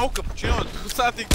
Joker, John, hoe staat die?